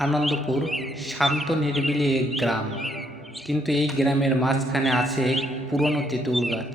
আনন্দপুর, শান্ত নিরিবিলি এক গ্রাম। কিন্তু এই গ্রামের মাঝখানে আছে এক পুরনো তেঁতুল গাছ,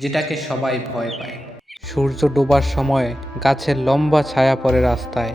যেটাকে সবাই ভয় পায়। সূর্য ডোবার সময় গাছের লম্বা ছায়া পড়ে রাস্তায়।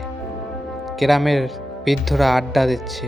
গ্রামের বৃদ্ধরা আড্ডা দিচ্ছে।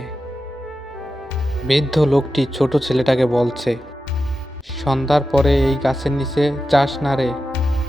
বৃদ্ধ লোকটি ছোট ছেলেটাকে বলছে, সন্ধ্যার পরে এই গাছের নিচে চাষ না রে,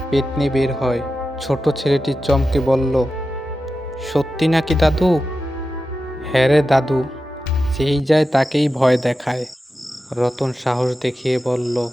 পেটনি বের হয়। ছোট ছেলেটি চমকে বলল, সত্যি নাকি দাদু? হ্যাঁ রে দাদু, যেই যায় তাকেই ভয় দেখায়। রতন সাহস দেখিয়ে বলল,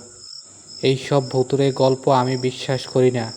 এই সব ভুতুরে গল্প আমি বিশ্বাস করি না।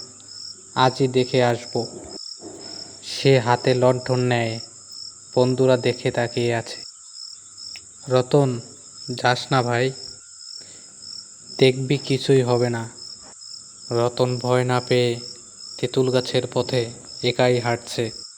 আজই দেখে আসব। সে হাতে লণ্ঠন নেয়, বন্ধুরা দেখে তাকিয়ে আছে। রতন, যাস না ভাই, দেখবি কিছুই হবে না। রতন ভয় না পেয়ে তেঁতুল গাছের পথে একাই হাঁটছে।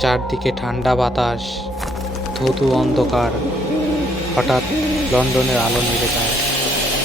চারদিকে ঠান্ডা বাতাস, ধুধু অন্ধকার। হঠাৎ লন্ডনের আলো নিভে যায়,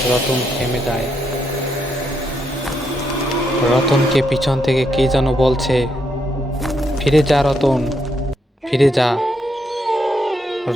রতন থেমে যায়। রতনকে পিছন থেকে কে যেন বলছে, ফিরে যা রতন, ফিরে যা।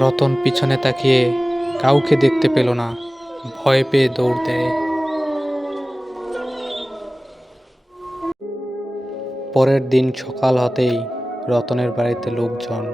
রতন পিছনে তাকিয়ে কাউকে দেখতে পেল না, ভয় পেয়ে দৌড় দেয়। পরের দিন সকাল হতেই রতনের বাড়িতে লোকজন।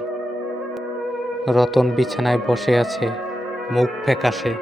রতন বিছানায় বসে আছে, মুখ ফ্যাকাশে।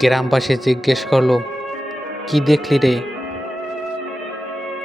গ্রামবাসী জিজ্ঞেস করল, কি দেখলি রে?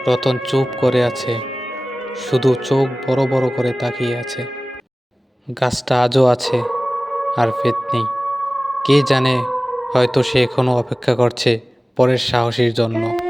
রতন চুপ করে আছে, শুধু চোখ বড় বড় করে তাকিয়ে আছে। গাছটা আজও আছে, আর ফেত নেই। কে জানে, হয়তো সে এখনও অপেক্ষা করছে পরের সাহসীর জন্য।